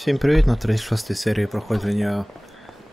Всім привіт на 36 серії проходження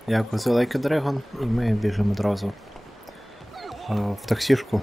Якузи Like a Dragon, і ми біжимо одразу а, в таксішку.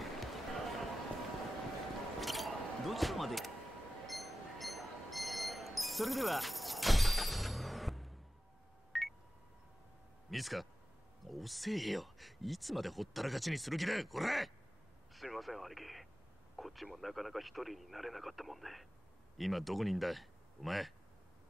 どちらまでそれではミスカ遅えよいつまでほったらかしにする気だこれすみません兄貴こっちもなかなか一人になれなかったもんで今どこにいんだお前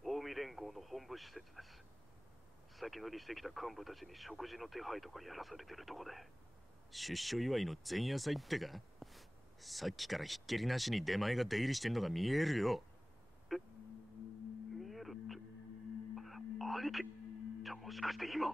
近江連合の本部施設です。先乗りしてきた幹部たちに食事の手配とかやらされてるとこで。出所祝いの前夜祭ってか？さっきからひっきりなしに出前が出入りしてんのが見えるよ。見えるって？あ兄貴？じゃあもしかして今？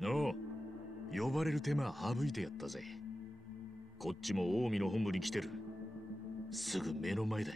のう。呼ばれる手間省いてやったぜ。こっちも近江の本部に来てる。すぐ目の前だ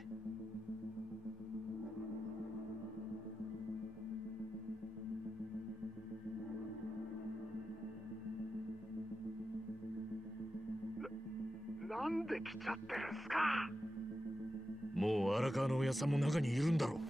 来ちゃってるんすか？もう荒川のおやさんも中にいるんだろ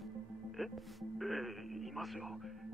え？えいますよ。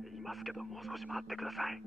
いますけどもう少し待ってください。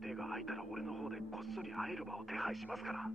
手が空いたら俺の方でこっそり会える場を手配しますから。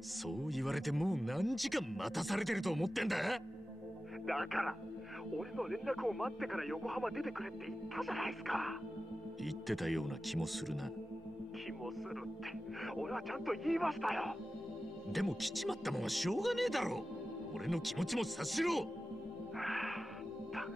そう言われてもう何時間待たされてると思ってんだ？だから俺の連絡を待ってから横浜出てくれって言ったじゃないですか。言ってたような気もするな。気もするって俺はちゃんと言いましたよでも来ちまったもんはしょうがねえだろ。俺の気持ちも察しろ。た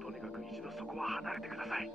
とにかく一度そこは離れてください。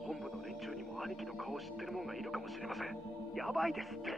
本部の連中にも兄貴の顔を知ってる者がいるかもしれません。やばいですって。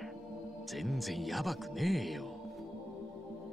全然ヤバくねえよ。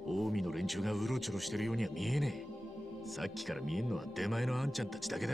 近江の連中がうろちょろしてるようには見えねえ。さっきから見えんのは出前のあんちゃんたちだけだ。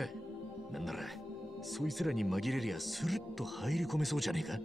なんならそいつらに紛れりゃスルッと入り込めそうじゃねえか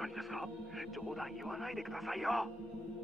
本部の中にですか冗談言わないでくださいよ。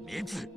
熱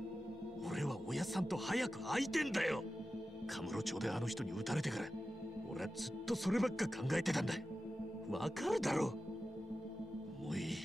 俺はおやさんと早く会いてんだよ。カムロ町であの人に撃たれてから俺はずっとそればっか考えてたんだ。わかるだろ。もういい。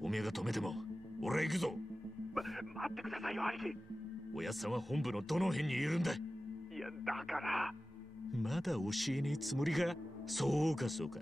おめえが止めても俺は行くぞ。ま待ってくださいよ兄貴。おやさんは本部のどの辺にいるんだ。いやだから。まだ教えねえつもりかそうかそうか。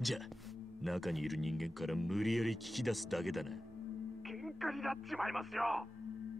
じゃあ中にいる人間から無理やり聞き出すだけだな。喧嘩になっちまいますよ。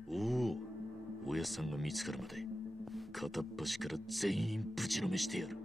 おおおやさんが見つかるまで。片っ端から全員ぶちのめしてやる。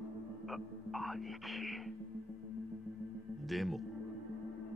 兄貴。でも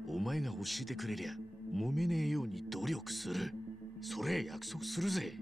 お前が教えてくれりゃ揉めねえように努力する。それ約束するぜ。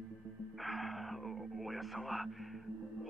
お おやさんは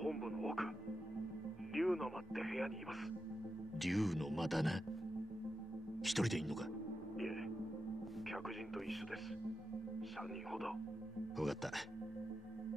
本部の奥竜の間って部屋にいます。竜の間だな一人でいんのか？いえ客人と一緒です。3人ほど。分かった。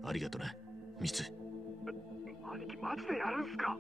ありがとな。ミツ。兄貴マジでやるんすか？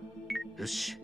よし。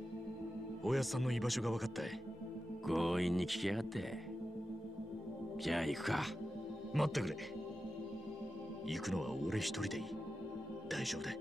おやさんの居場所が分かった。強引に聞きやがって。じゃあ行くか。待ってくれ。行くのは俺一人でいい。大丈夫だ。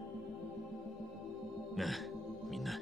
なあみんな。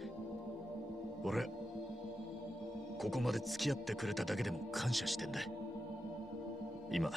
俺ここまで付き合ってくれただけでも感謝してんだ。今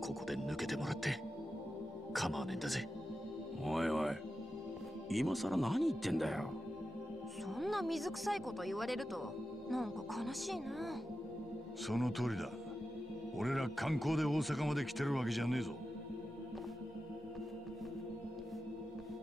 ここで抜けてもらって構わねえんだぜ。おいおい今さら何言ってんだよ。そんな水臭いこと言われるとなんか悲しいな。その通りだ。俺ら観光で大阪まで来てるわけじゃねえぞ。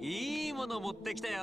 いいもの持ってきたよ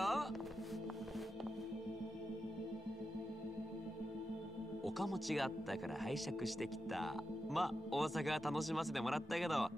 岡持ちがあったから拝借してきた。まあ大阪は楽しませてもらったけど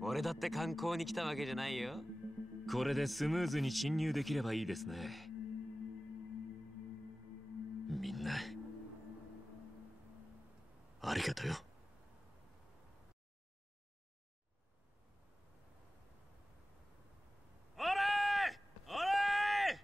俺だって観光に来たわけじゃないよ。これでスムーズに侵入できればいいですね。みんなありがとよおらいおらい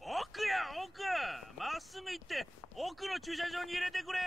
奥や奥まっすぐ行って奥の駐車場に入れてくれ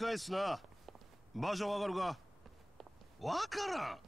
それは控えっすな。場所わかるか？わからん。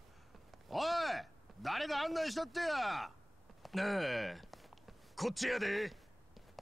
おい誰が案内したってや？なあこっちやで。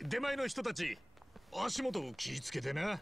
出前の人たち足元を気ぃつけてな。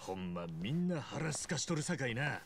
ほんまみんな腹すかしとるさかいな。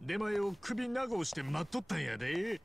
出前を首長押して待っとったんやで。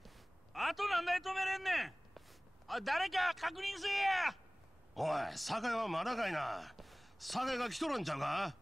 あと何台止めれんねん。あ誰か確認せえや。おい酒はまだかいな。酒が来とるんちゃうか？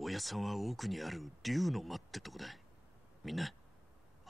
おやさんは奥にある竜の間ってとこだみんな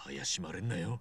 怪しまれんなよ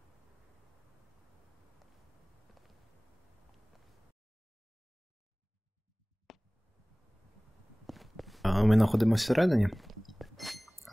А ми знаходимося всередині.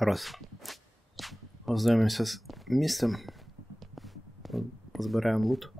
Раз. Ознайомимося з місцем. Позбираємо лут.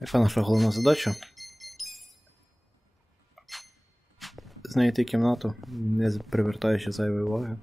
Яка наша головна задача? Знайти кімнату, не привертаючи зайвої уваги.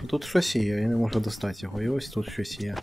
Ну, Тут щось є, я не можу достати його. І ось тут щось є.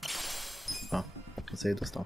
А, це і достав.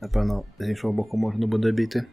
Напевно, з іншого боку можна буде обійти.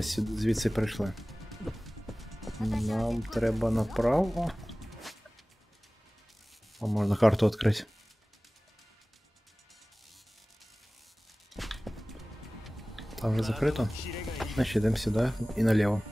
ми сюди- звідси прийшли. Нам треба направо. А можна карту відкрити. Там вже закрито. Значить йдемо сюди і наліво.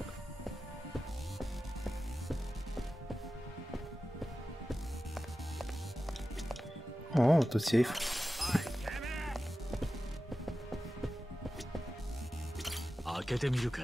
О, тут сейф. けてみるか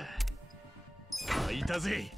開いたぜ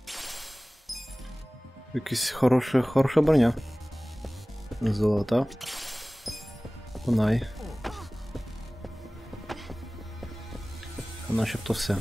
Якась хороша, хороша броня. Золота. Кунай. А Начебто все.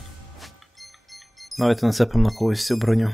Давайте нацепимо на когось цю броню.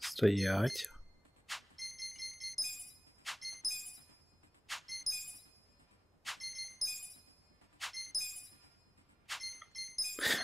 Стоять.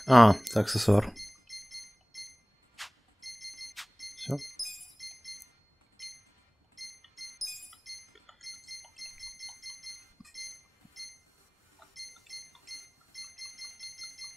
А, це аксесуар. Все.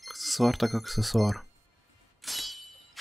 Аксесуар так аксесуар.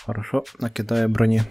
Хорошо, накидаю броні.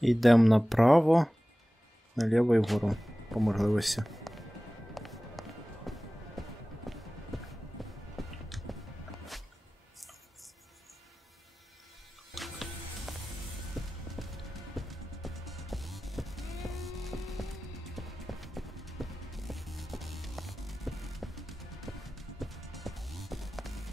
Йдемо направо, наліво і вгору, по можливості.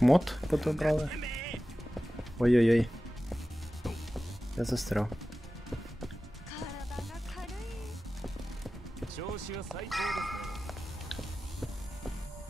Мод подобрали. Ой-ой-ой. Я застрял.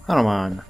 Нормально.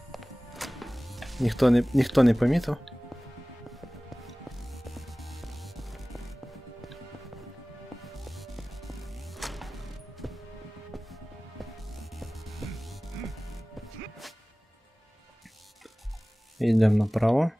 Ніхто не ніхто не помітив. Идем направо.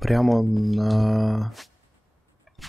Прямо на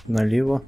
налево.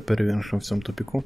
тепер він в цьому тупіку.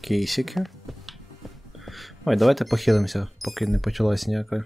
Кейсики. Ой, давайте похилимося, поки не почалась ніяка.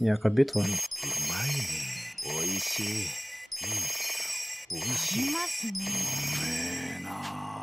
Ніяка битва.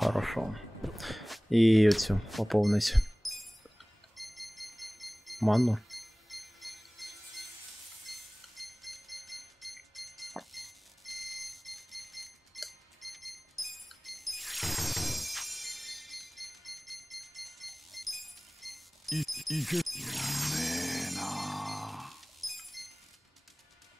Хорошо. И І оцю поповнить. Манну.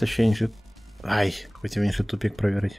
Давайте ще інший. Ай, хотів інший тупік провірити.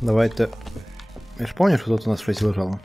Давайте. Я ж пам'ятаю, що тут у нас щось лежало.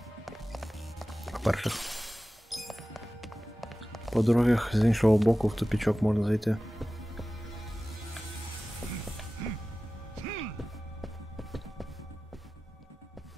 По-перше. По-друге, з іншого боку в тупічок можна зайти.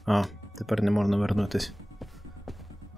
А, тепер не можна вернутись.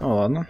Ну ладно.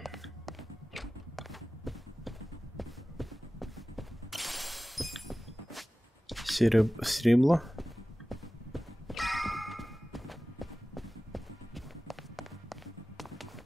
Сріб... Срібло.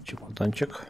Чемоданчик.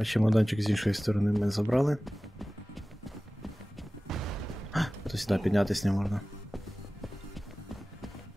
А чемоданчик з іншої сторони ми забрали. А, То сюди піднятись не можна.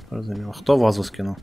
Розуміло. Хто вазу скинув?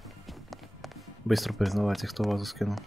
Быстро признавайте, хто вазу скинув.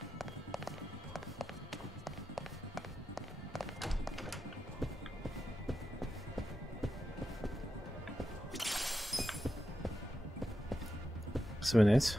Свинець.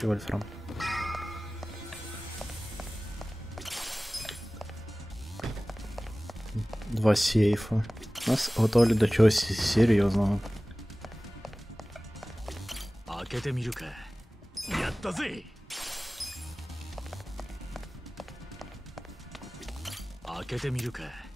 Чи вольфрам? два сейфа. Нас готовили до чего серьезного.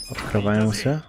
Открываемся.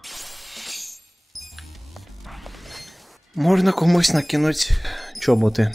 Можно комусь накинуть чоботи.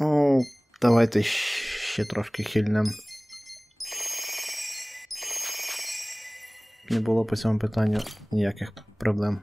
Ну, давайте ще трошки хильнем. Не було по цьому питанню ніяких проблем.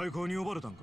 代行に呼ばれたんか？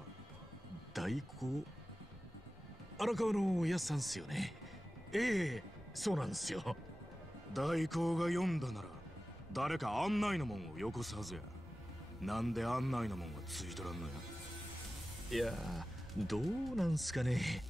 代行荒川のおやっさんっすよね。ええそうなんですよ。代行が呼んだなら誰か案内のもんをよこすはずや。なんで案内のもんはついとらんのや？いやどうなんすかね。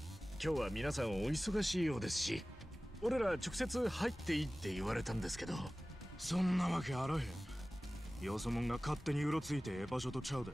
今日は皆さんお忙しいようですし俺ら直接入っていいって言われたんですけど。そんなわけあらへん。よそもんが勝手にうろついてええ場所とちゃうで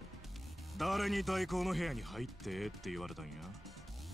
誰に代行の部屋に入ってええって言われたんや？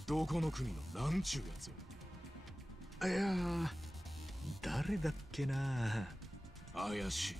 どこの国のなんちゅうやつやいや誰だっけな。怪し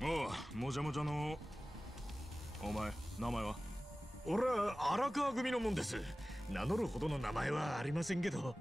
い。なおうもじゃもじゃのお前名前は？俺は荒川組のもんです。名乗るほどの名前はありませんけど。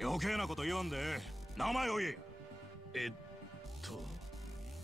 余計なこと言わんで。名前を言え。えっと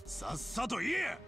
さっさと言え。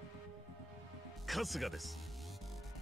春日です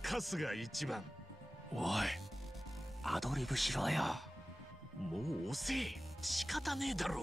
春日一番。おいアドリブしろよ。もう遅え仕方ねえだろ。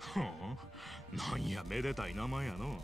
はあなんやめでたい名前やの。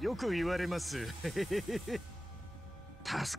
よく言われます。助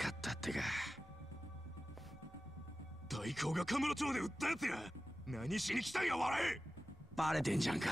かったってか。代行がカムロ町で撃ったやつや。何しに来たんや笑え。バレてんじゃんか。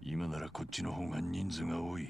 今ならこっちの方が人数が多い。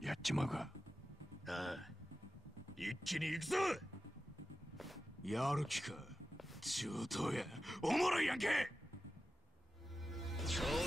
やっちまうか。ああ一気に行くぞやる気か中東やおもろいやんけ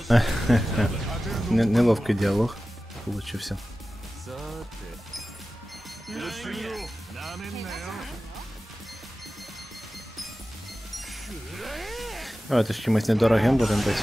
Не- Неловкий діалог. получився. さてよしよなめんなよ Давайте ж чимось недорогим будемо десь.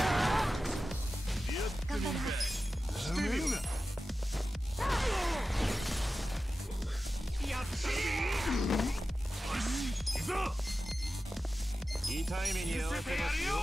痛い目に遭わせますよ。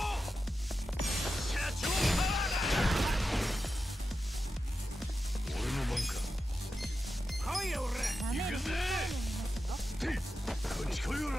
俺の番か。来いよ俺行くぜこっち来いよら。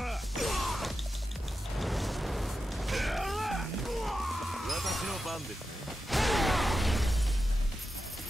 私の番ですね。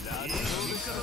ラジオですから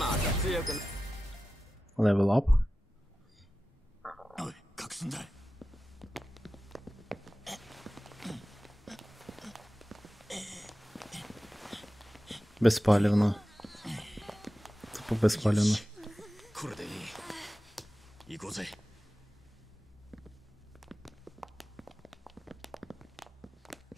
また強くな。Level up. Безпалівно. Тупо безпалівно.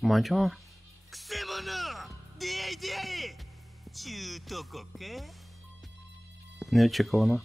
Мачо? Не Неочікувано.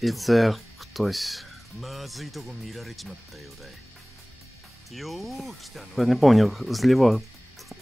І це хтось. まずいとこ見られちまったようだよう来た Я не пам'ятаю, зліва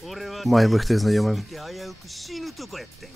俺は має бігти знайомим. 危うく死ぬとこやったんや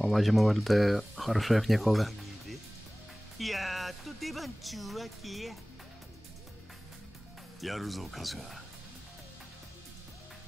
А бачимо виглядає хорошо, як ніколи. やっと出番ちゅうわけややるぞ春日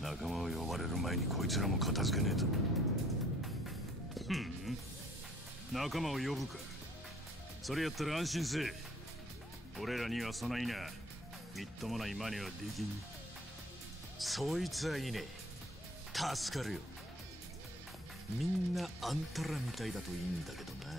仲間を呼ばれる前にこいつらも片付けねえと仲間を呼ぶか それやったら安心せえ。俺らにはそないなみっともない真似はできん。そいつはいいね。助かるよ。みんなあんたらみたいだといいんだけどな。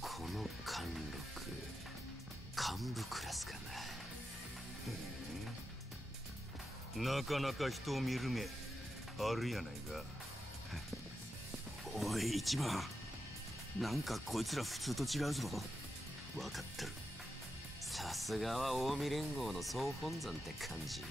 この貫禄幹部クラスかな。なかなか人を見る目あるやないか。おい一番なんかこいつら普通と違うぞ。分かってる。さすがは近江連合の総本山って感じ？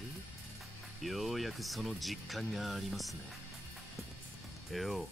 ようやくその実感がありますね。よ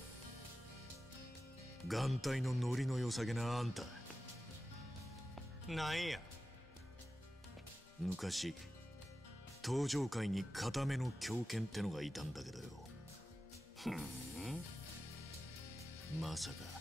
眼帯のノリの良さげなあんた。なんや？昔登場界に固めの狂犬ってのがいたんだけどよ。まさか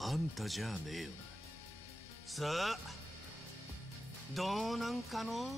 あんたじゃねえよ。さあどうなんかの？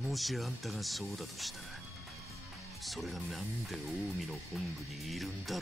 なもしあんたがそうだとしたらそれがなんで近江の本部にいるんだろう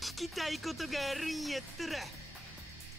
聞きたいことがあるんやったら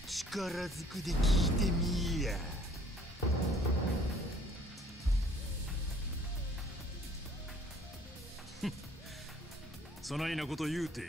力ずくで聞いてみいやそないなこと言うて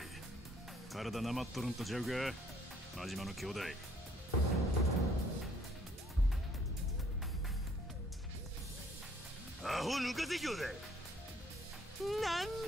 体なまっとるんとちゃうか？真島の兄弟。アホ抜かせ兄弟。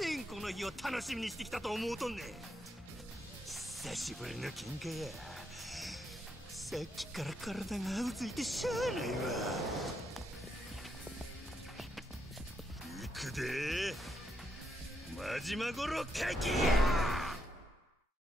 何年この日を楽しみにしてきたと思うとんねん。久しぶりの喧嘩や。さっきから体がうずいてしゃあないわ。行くで。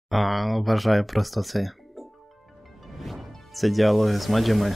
А, вважаю просто це. Це діалоги з Маджіми.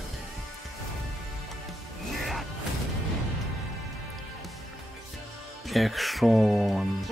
Екшон.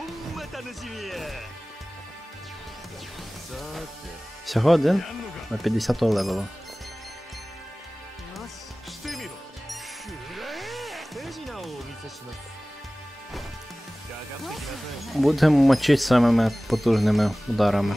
Всього один на 50 левелу. Будемо мочити самими потужними ударами.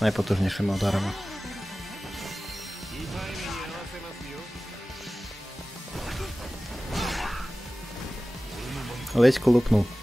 Найпотужнішими ударами. 痛い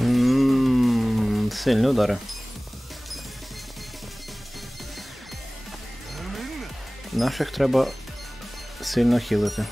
Ммм, сильні удари. Наших треба сильно хілити.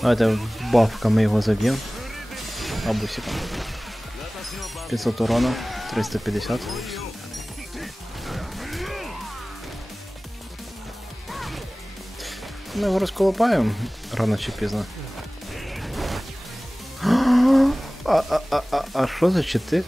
Давайте бавками його заб'ємо. Абусик. 500 урона. 350. Ми його розколопаємо рано чи пізно. А, а, а, а, а що за чити?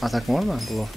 А так можна було?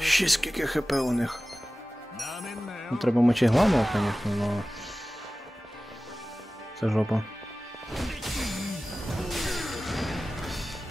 Ще хп у них. Ну, треба мочі главного, звісно, но... Це жопа.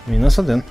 Мінус один.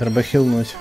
Треба хилнуть.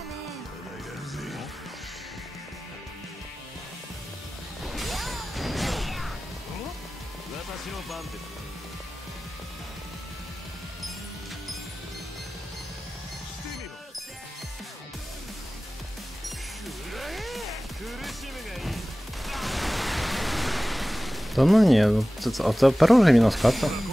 Та ну ні, це, це, це вже мінус карта.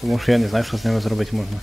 Тому що я не знаю, що з ними зробити можна.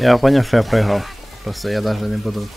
Я поняв, що я проіграв. Просто я навіть не буду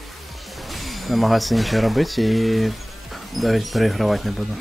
намагатися нічого робити і навіть переігравати не буду.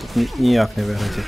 Тут ні- ніяк не виграти.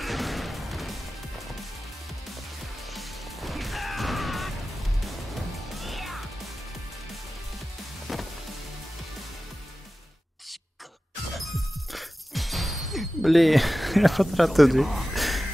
Блін, я потратив дві.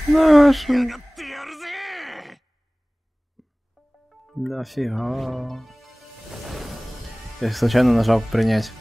Ну, Дофига. Я случайно нажал принять.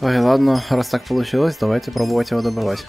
Ой, ладно, раз так получилось, давайте пробовать его добывать.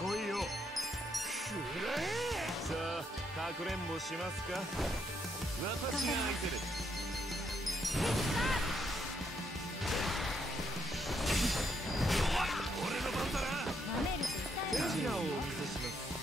をお見せします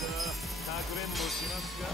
さあかくれんぼしますか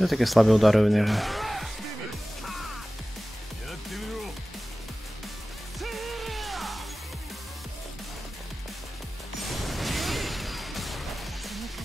Ну такі слабі удари в нього. やってみろ に勝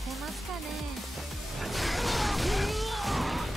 てますかね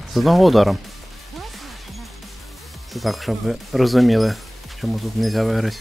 З одного ударом. так, щоб ви розуміли, чому тут не можна виграти.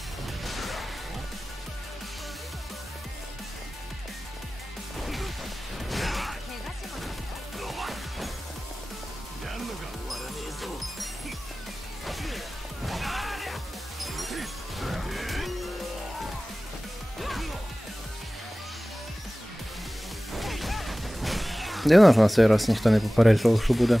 Дивно, що на цей раз ніхто не попереджував, що буде.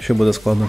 Що буде складно.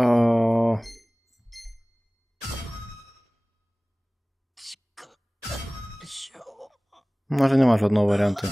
А... Може нема жодного варіанту.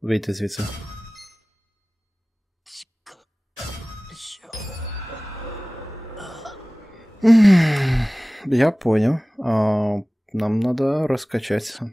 Вийти звідси. Я понял. А, нам надо раскачаться.